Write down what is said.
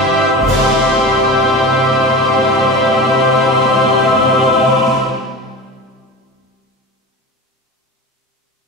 oh